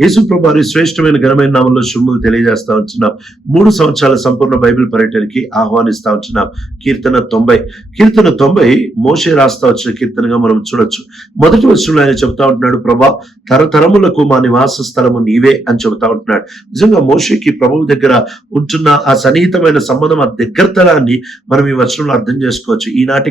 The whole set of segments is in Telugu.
యేసు ప్రభారి శ్రేష్టమైన ఘనమైన నామంలో శుభములు తెలియజేస్తా ఉంటున్నాం. మూడు సంవత్సరాల సంపూర్ణ బైబిల్ పర్యటనకి ఆహ్వానిస్తా ఉంటున్నాం. కీర్తన తొంభై. కీర్తన తొంభై మోషే రాస్తా వచ్చిన కీర్తనగా మనం చూడొచ్చు. మొదటి వర్షంలో ఆయన చెబుతా ఉంటున్నాడు ప్రభా తరతరములకు మా నివాస స్థలము నీవే అని చెబుతా ఉంటున్నాడు. నిజంగా మోషేకి ప్రభువు దగ్గర ఉంటున్న ఆ సన్నిహితమైన సంబంధం ఆ దగ్గరతనాన్ని మనం ఈ వచనంలో అర్థం చేసుకోవచ్చు. ఈనాటి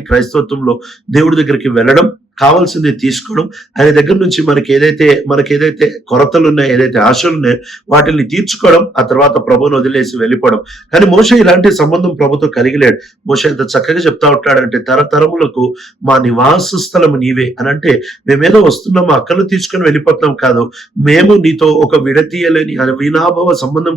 క్రైస్తవత్వంలో దేవుడి దగ్గరికి వెళ్ళడం కావాల్సింది తీసుకోవడం. ఆయన దగ్గర నుంచి మనకి ఏదైతే మనకి ఏదైతే కొరతలు ఉన్నాయో ఏదైతే ఆశలు ఉన్నాయో వాటిని తీర్చుకోవడం ఆ తర్వాత ప్రభువును వదిలేసి వెళ్ళిపోవడం. కానీ మోస ఇలాంటి సంబంధం ప్రభుతో కలిగిలేడు. మోష ఎంత చక్కగా చెప్తా ఉంటాడంటే తరతరములకు మా నివాస స్థలం నీవే అని అంటే మేమేదో వస్తున్నాం మా అక్కలు తీసుకొని వెళ్ళిపోతున్నాం కాదు. మేము నీతో ఒక విడతీయలేని వినాభవ సంబంధం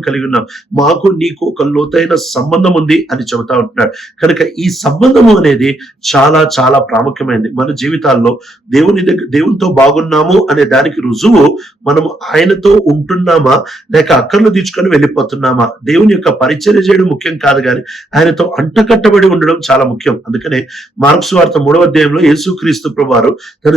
కలిగి ఉన్నాం. మాకు నీకు ఒక లోతైన సంబంధం ఉంది అని చెబుతా ఉంటున్నాడు. కనుక ఈ సంబంధము అనేది చాలా చాలా ప్రాముఖ్యమైనది. మన జీవితాల్లో దేవుని దగ్గర దేవునితో బాగున్నాము అనే దానికి రుజువు మనము ఆయనతో ఉంటున్నామా? లేక అక్కర్లు తీర్చుకొని వెళ్ళిపోతున్నామా? దేవుని యొక్క పరిచర్య చేయడం ముఖ్యం కాదు కానీ ఆయనతో అంటకట్టబడి ఉండడం చాలా ముఖ్యం. అందుకనే మార్క్స్ వార్త మూడవ అధ్యాయంలో యేసుక్రీస్తు ప్రభువారు తన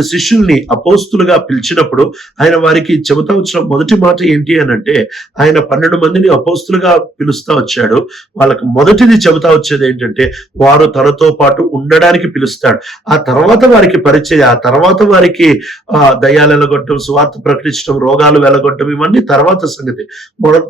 శిష్యుల్ని అపోస్తులుగా పిలిచినప్పుడు ఆయన వారికి చెబుతా వచ్చిన మొదటి మాట ఏంటి అని అంటే ఆయన పన్నెండు మందిని అపోస్తులుగా పిలుస్తా వచ్చాడు. వాళ్ళకి మొదటిది చెబుతా వచ్చేది ఏంటంటే వారు తనతో పాటు ఉండడానికి పిలుస్తాడు. ఆ తర్వాత వారికి పరిచయం ఆ తర్వాత వారికి ఆ దయ్యాలు వెలగొట్టడం స్వార్థ ప్రకటించడం రోగాలు వెలగొట్టడం ఇవన్నీ తర్వాత సంగతి.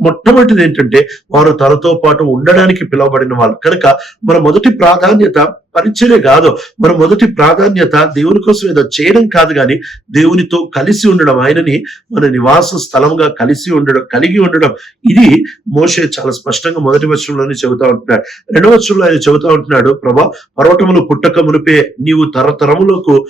మొట్టమొదటిది ఏంటంటే వారు తనతో పాటు ఉండడానికి పిలువబడిన వాళ్ళు. కనుక మన మొదటి ప్రాధాన్యత పరిచర్య కాదు. మన మొదటి ప్రాధాన్యత దేవుని కోసం ఏదో చేయడం కాదు కానీ దేవునితో కలిసి ఉండడం ఆయనని మన నివాస స్థలంగా కలిసి ఉండడం కలిగి ఉండడం. ఇది మోషే చాలా స్పష్టంగా మొదటి వర్షంలోనే చెబుతా ఉంటున్నాడు. రెండవ వర్షంలో ఆయన చెబుతా ఉంటున్నాడు ప్రభా పర్వటములు పుట్టక మునిపే నీవు తరతరములకు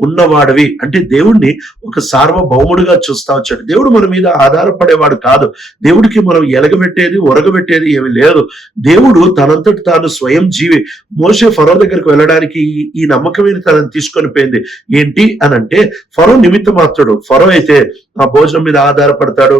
ఉన్నవాడివి. అంటే దేవుణ్ణి ఒక సార్వభౌముడుగా చూస్తా వచ్చాడు. దేవుడు మన మీద ఆధారపడేవాడు కాదు. దేవుడికి మనం ఎలగబెట్టేది ఒరగబెట్టేది ఏమీ లేదు. దేవుడు తనంతటి తాను స్వయం జీవి. మోసే ఫరో దగ్గరికి వెళ్ళడానికి ఈ- ఈ నమ్మకమైన తనని తీసుకొని పోయింది. ఏంటి అని అంటే ఫరో నిమిత్త మాత్రుడు ఫరో అయితే ఆ భోజనం మీద ఆధారపడతాడు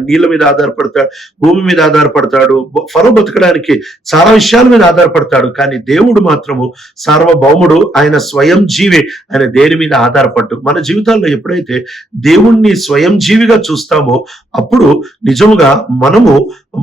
నీళ్ళ మీద ఆధారపడతాడు భూమి మీద ఆధారపడతాడు బ- ఫరో బతకడానికి చాలా విషయాల మీద ఆధారపడతాడు. కానీ దేవుడు మాత్రము సార్వభౌముడు ఆయన స్వయం జీవి ఆయన దేని మీద ఆధారపడ్డు? మన జీవితాల్లో ఎప్పుడైతే దేవుణ్ణి స్వయం జీవిగా చూస్తామో అప్పుడు నిజముగా మనము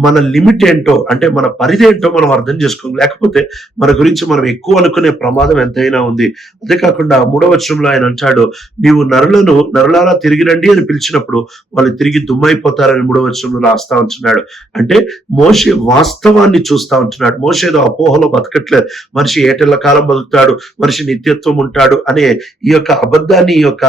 మన లిమిట్ ఏంటో అంటే మన పరిధి ఏంటో మనం అర్థం చేసుకోం లేకపోతే మన గురించి మనం ఎక్కువ అనుకునే ప్రమాదం ఎంతైనా ఉంది. అదే కాకుండా మూడవ వచనంలో ఆయన అంటాడు నీవు నరులను నరులారా తిరిగినండి అని పిలిచి పిలిచినప్పుడు వాళ్ళు తిరిగి దుమ్మైపోతారని మూడవ వచనంలో రాస్తా ఉంటున్నాడు. అంటే మోషే వాస్తవాన్ని చూస్తా ఉంటున్నాడు. మోషే ఏదో అపోహలో బతకట్లేదు. మనిషి ఏటెళ్ళ కాలం బతుకుతాడు. మనిషి నిత్యత్వం ఉంటాడు అనే ఈ యొక్క అబద్ధాన్ని ఈ యొక్క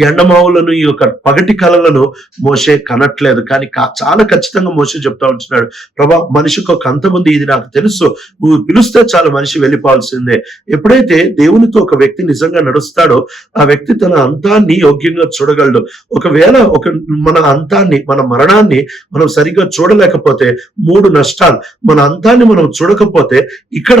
ఎండమావులను ఈ యొక్క పగటి కళలను మోసే కనట్లేదు. కానీ చాలా ఖచ్చితంగా మోసే చెప్తా ఉంటున్నాడు. ప్రభా మనిషికి ఒక అంతమంది ఇది నాకు తెలుసు. నువ్వు పిలిస్తే చాలు మనిషి వెళ్ళిపోవాల్సిందే. ఎప్పుడైతే దేవునితో ఒక వ్యక్తి నిజంగా నడుస్తాడో ఆ వ్యక్తి తన అంతాన్ని యోగ్యంగా చూడగలడు. ఒకవేళ ఒక మన అంతాన్ని మన మరణాన్ని మనం సరిగ్గా చూడలేకపోతే మూడు నష్టాలు. మన అంతాన్ని మనం చూడకపోతే ఇక్కడ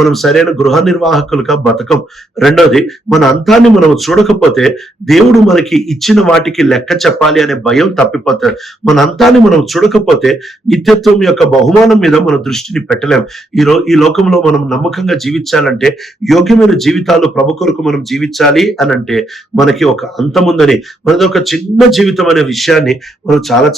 మనం సరైన గృహ నిర్వాహకులుగా బతకం. రెండోది మన అంతాన్ని మనం చూడకపోతే దేవుడు మనకి ఇచ్చిన వాటికి లెక్క చెప్పాలి అనే భయం తప్పిపోతాడు మన అంతాన్ని మనం చూడకపోతే నిత్యత్వం యొక్క బహుమానం మీద మన దృష్టిని పెట్టలేం. ఈ రో ఈ లోకంలో మనం నమ్మకంగా జీవించాలంటే యోగ్యమైన జీవితాలు ప్రభు కొరకు మనం జీవించాలి అని అంటే మనకి ఒక అంతముందని మనది ఒక చిన్న జీవితం అనే విషయాన్ని మనం చాలా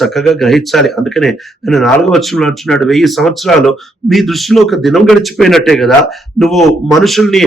చక్కగా గ్రహించాలి. అందుకనే నేను నాలుగో వచ్చంలో అంటున్నాడు వెయ్యి సంవత్సరాలు మీ దృష్టిలో ఒక దినం గడిచిపోయినట్టే కదా? నువ్వు మనుషుల్ని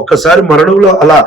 ఒక్కసారి మరణంలో అలా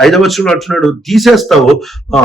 ఐదవ వచ్చంలో అంటున్నాడు తీసేస్తావు. ఆ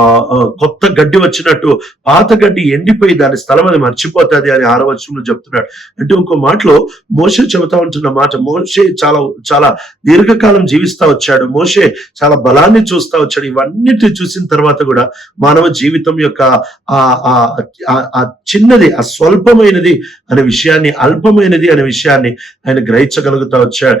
కొత్త గడ్డి వచ్చినట్టు పాత గడ్డి ఎండిపోయి దాని స్థలం అది మర్చిపోతుంది అని ఆరవ వచ్చంలో చెప్తున్నాడు. అంటే ఇంకో మాటలో మోసే చెబుతా ఉంటున్న మాట మోషే చాలా చాలా దీర్ఘకాలం జీవిస్తా వచ్చాడు. మోషే చాలా బలాన్ని చూస్తా వచ్చాడు. ఇవన్నిటి చూసిన తర్వాత కూడా మానవ జీవితం యొక్క ఆ చిన్నది ఆ స్వల్పమైనది అనే విషయాన్ని అల్పమైనది అనే విషయాన్ని ఆయన గ్రహించగలుగుతా వచ్చాడు.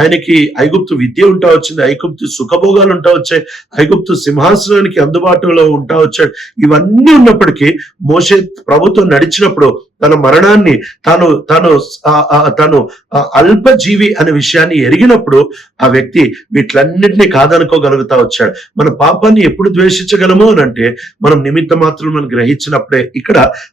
ఆయనకి ఐగుప్తు విద్య ఉంటా వచ్చింది ఐగుప్తు సుఖభోగాలు ఉంటా వచ్చాయి ఐగుప్తు సింహాసనానికి అందుబాటులో ఉంటా వచ్చాడు. ఇవన్నీ ఉన్నప్పటికీ మోసే ప్రభుత్వం నడిచినప్పుడు తన మరణాన్ని తాను తాను ఆ- తను ఆ అల్పజీవి అనే విషయాన్ని ఎరిగినప్పుడు ఆ వ్యక్తి వీటిలన్నింటినీ కాదనుకోగలుగుతా వచ్చాడు. మన పాపాన్ని ఎప్పుడు ద్వేషించగలము అని అంటే మనం నిమిత్త మాత్రం మనం గ్రహించినప్పుడే ఇక్కడ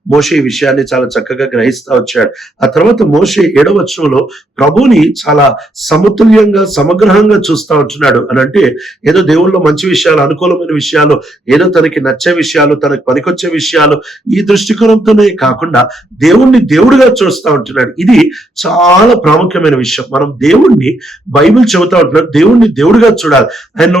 మోషే ఈ విషయాన్ని చాలా చక్కగా గ్రహిస్తా వచ్చాడు. ఆ తర్వాత మోషే ఏడవచనంలో ప్రభుని చాలా సమతుల్యంగా సమగ్రహంగా చూస్తా ఉంటున్నాడు. అని అంటే ఏదో దేవుళ్ళలో మంచి విషయాలు అనుకూలమైన విషయాలు ఏదో తనకి నచ్చే విషయాలు తనకి పనికొచ్చే విషయాలు ఈ దృష్టికోణంతోనే కాకుండా దేవుణ్ణి దేవుడిగా చూస్తా ఉంటున్నాడు. ఇది చాలా ప్రాముఖ్యమైన విషయం. మనం దేవుణ్ణి బైబిల్ చెబుతా ఉంటున్నాడు దేవుణ్ణి దేవుడిగా చూడాలి. ఆయనలో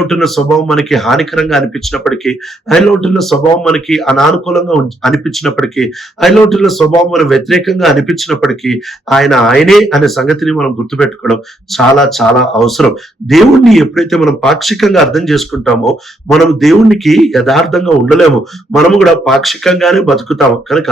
ఉంటున్న స్వభావం మనకి హానికరంగా అనిపించినప్పటికీ ఆయనలో ఉంటున్న స్వభావం స్వభావం మనకి అనానుకూలంగా అనిపించినప్పటికీ ఐలోటుల స్వభావం మనకు వ్యతిరేకంగా అనిపించినప్పటికీ ఆయన ఆయనే అనే సంగతిని మనం గుర్తుపెట్టుకోవడం చాలా చాలా అవసరం. దేవుణ్ణి ఎప్పుడైతే మనం పాక్షికంగా అర్థం చేసుకుంటామో మనం దేవునికి యథార్థంగా ఉండలేము. మనము కూడా పాక్షికంగానే బతుకుతాము కనుక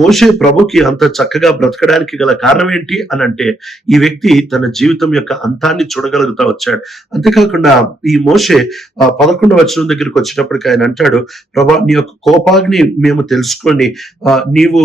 మోషే ప్రభుకి అంత చక్కగా బ్రతకడానికి గల కారణం ఏంటి అని అంటే ఈ వ్యక్తి తన జీవితం యొక్క అంతాన్ని చూడగలుగుతా వచ్చాడు. అంతేకాకుండా ఈ మోషే ఆ, పదకొండవ వచనం దగ్గరికి వచ్చేటప్పటికి ఆయన అంటాడు ప్రభా నీ యొక్క కోపాగ్ని మేము తెలుసుకొని ఆ, నీవు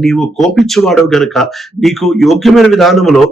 నీవు కోపించువాడవు గనుక నీకు యోగ్యమైన విధానంలో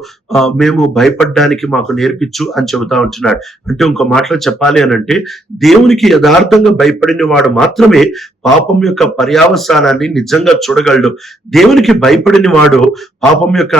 మేము భయపడడానికి మాకు నేర్పించు అని చెబుతా ఉంటున్నాడు. అంటే ఇంకో మాటలో చెప్పాలి అని అంటే దేవునికి యథార్థంగా భయపడిన వాడు మాత్రమే పాపం యొక్క పర్యావసానాన్ని నిజంగా చూడగలడు. దేవునికి భయపడిన వాడు పాపం యొక్క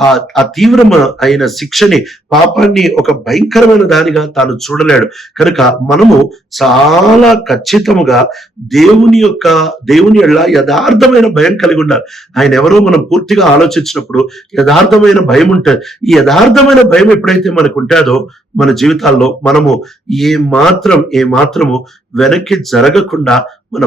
ఆ ఆ తీవ్రమ అయిన శిక్షని పాపాన్ని ఒక భయంకరమైన దానిగా తాను చూడలేడు. కనుక మనము చాలా ఖచ్చితముగా దేవుని యొక్క దేవుని ఎళ్ళ యథార్థమైన భయం కలిగి ఉండాలి. ఆయన ఎవరో మనం పూర్తిగా ఆలోచించినప్పుడు యథార్థమైన భయం ఉంటుంది ఈ యథార్థమైన భయం ఎప్పుడైతే మనకు ఉంటుందో మన జీవితాల్లో మనము ఏ మాత్రం ఏ మాత్రము వెనక్కి జరగకుండా మన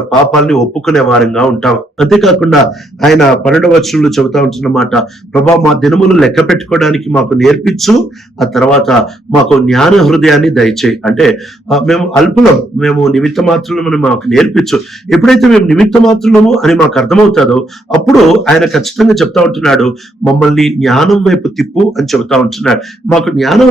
పాపాలని ఒప్పుకునే వారంగా ఉంటాం. అంతేకాకుండా ఆయన పన్నెండు వచనంలో చెబుతా ఉంటున్నమాట ప్రభా మా దినములు లెక్క పెట్టుకోవడానికి మాకు నేర్పించు ఆ తర్వాత మాకు జ్ఞాన హృదయాన్ని దయచేయి. అంటే మేము అల్పులం మేము నిమిత్త మాత్రులమని మాకు నేర్పించు. ఎప్పుడైతే మేము నిమిత్త మాత్రులము అని మాకు అర్థమవుతుందో అప్పుడు ఆయన ఖచ్చితంగా చెప్తా ఉంటున్నాడు మమ్మల్ని జ్ఞానం వైపు తిప్పు అని చెబుతా ఉంటున్నాడు. మాకు జ్ఞానం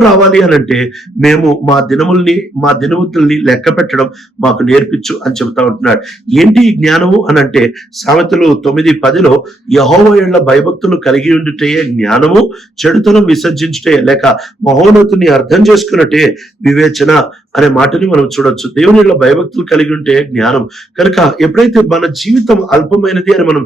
రావాలి అని అంటే మేము మా దినముల్ని మా దినముతుల్ని లెక్క పెట్టడం మాకు నేర్పించు అని చెబుతా ఉంటున్నాడు. ఏంటి ఈ జ్ఞానము అని అంటే సామెతలు తొమ్మిది పదిలో యహోవ భయభక్తులు కలిగి ఉండుటే జ్ఞానము చెడుతనం విసర్జించుటే లేక మహోన్నతుని అర్థం చేసుకున్నట్టే వివేచన అనే మాటని మనం చూడొచ్చు. దేవుని భయభక్తులు కలిగి ఉంటే జ్ఞానం. కనుక ఎప్పుడైతే మన జీవితం అల్పమైనది అని మనం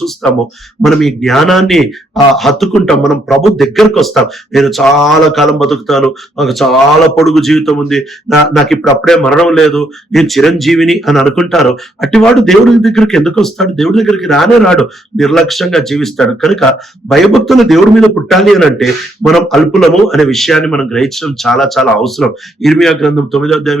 చూస్తామో మనం ఈ జ్ఞానాన్ని ఆ, హత్తుకుంటాం మనం ప్రభు దగ్గరకు వస్తాం నేను చాలా కాలం బతుకుతాను నాకు చాలా పొడుగు జీవితం ఉంది. నా నాకు ఇప్పుడు అప్పుడే మరణం లేదు. నేను చిరంజీవిని అని అనుకుంటారు అట్టివాడు దేవుడి దగ్గరికి ఎందుకు వస్తాడు? దేవుడి దగ్గరికి రానే రాడు. నిర్లక్ష్యంగా జీవిస్తాడు. కనుక భయభక్తులు దేవుడి మీద పుట్టాలి అని అంటే మనం అల్పులము అనే విషయాన్ని మనం గ్రహించడం చాలా చాలా అవసరం. ఇర్మియా గ్రంథం తొమ్మిదో అధ్యాయం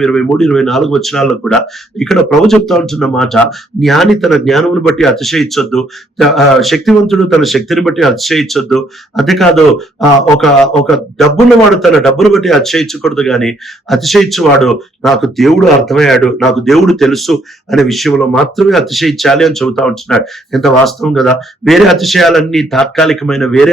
ఇరవై మూడు ఇరవై నాలుగు వచనాల్లో కూడా ఇక్కడ ప్రభు చెప్తా ఉంటున్న మాట జ్ఞాని తన జ్ఞానమును బట్టి అతిశయించొద్దు. ఆ, శక్తివంతుడు తన శక్తిని బట్టి అతిశయించొద్దు. అంతేకాదు ఒక ఒక ఒక డబ్బున్నవాడు తన డబ్బును బట్టి అతిశయించకూడదు అతిశయించకూడదు కానీ అతిశయించేవాడు నాకు దేవుడు అర్థమయ్యాడు నాకు దేవుడు తెలుసు అనే విషయంలో మాత్రమే అతిశయించాలి అని చెబుతా ఉంటున్నాడు. ఎంత వాస్తవం కదా? వేరే అతిశయాలన్నీ తాత్కాలికమైన వేరే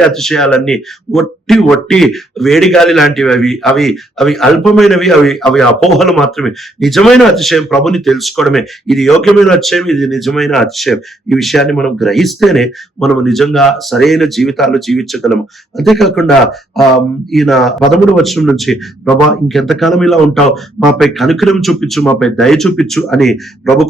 అతిశయాలన్నీ ఒట్టి ఒట్టి వేడిగాలి లాంటివి అవి అవి అవి అల్పమైనవి అవి అవి అపోహలు మాత్రమే. నిజమైన అతిశయం ప్రభుని తెలుసుకోవడమే. ఇది యోగ్యమైన అతిశయం ఇది నిజమైన అతిశయం. ఈ విషయాన్ని మనం గ్రహిస్తేనే మనం నిజంగా సరైన జీవితాలు జీవించగలము. అంతేకాకుండా ఆ ఈయన పదమూడు వచనం నుంచి ప్రభా ఇంకెంతకాలం ఇలా ఉంటావు? మాపై కనుకరం చూపించు మాపై దయ చూపించు అని ప్రభు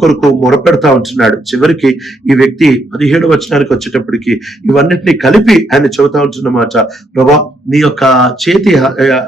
కొరకు మొరపెడతా ఉంటున్నాడు. చివరికి ఈ వ్యక్తి పదిహేడు వచనానికి వచ్చేటప్పటికి ఇవన్నిటిని కలిపి ఆయన చెబుతా ఉంటున్నమాట ప్రభా నీ యొక్క చేతి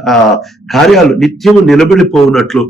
ఆ, కార్యాలు నిత్యము నిలబడిపోవునట్లు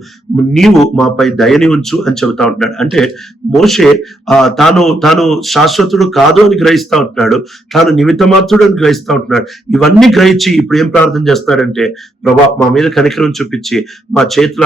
నీవు మాపై దయని ఉంచు అని చెబుతా ఉంటున్నాడు. అంటే మోషే ఆ, తాను తాను శాశ్వతుడు కాదు అని గ్రహిస్తా ఉంటున్నాడు. తాను నిమిత్తమాత్రుడు అని గ్రహిస్తా ఉంటున్నాడు. ఇవన్నీ గ్రహించి ఇప్పుడు ఏం ప్రార్థన చేస్తాడంటే ప్రభా మా మీద కనికరం చూపించి మా చేతుల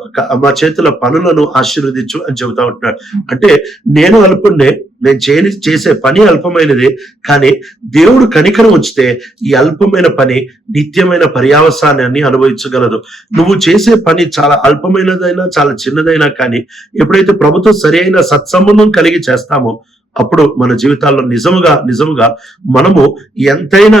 మా చేతుల పనులను ఆశీర్వదించు అని చెబుతా ఉంటున్నాడు. అంటే నేను అల్పుండే నేను చేయని చేసే పని అల్పమైనది కానీ దేవుడు కనికరం ఉంచితే ఈ అల్పమైన పని నిత్యమైన పర్యావసానాన్ని అనుభవించగలదు. నువ్వు చేసే పని చాలా అల్పమైనదైనా చాలా చిన్నదైనా కానీ ఎప్పుడైతే ప్రభుత్వం సరైన సత్సంబంధం కలిగి చేస్తామో అప్పుడు మన జీవితాల్లో నిజముగా నిజముగా మనము ఎంతైనా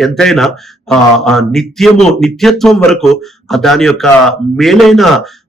ఎంతైనా ఆ నిత్యము నిత్యత్వం వరకు దాని యొక్క మేలైన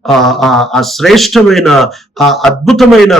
ఆ ఆ శ్రేష్టమైన ఆ అద్భుతమైన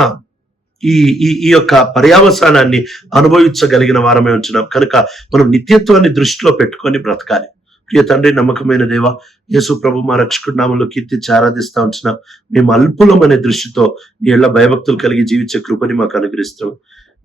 ఈ ఈ ఈ యొక్క పర్యావసానాన్ని అనుభవించగలిగిన వారమే ఉంచినాం కనుక మనం నిత్యత్వాన్ని దృష్టిలో పెట్టుకొని బ్రతకాలి. ప్రియ తండ్రి నమ్మకమైన దేవ యేసు ప్రభు మా రక్షకుడి నామంలో కీర్తించి ఆరాధిస్తా ఉంటున్నాం. మేము అల్పులం అనే దృష్టితో నీ భయభక్తులు కలిగి జీవించే కృపని మాకు అనుగ్రహిస్తాం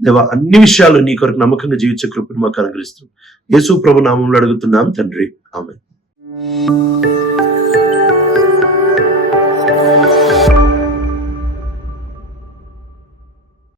దేవా అన్ని విషయాలు నీ కొరకు నమ్మకంగా జీవించే కృపను మాకు అనుగ్రహిస్తాం యేసు ప్రభు నామంలో అడుగుతున్నాం తండ్రి. ఆమె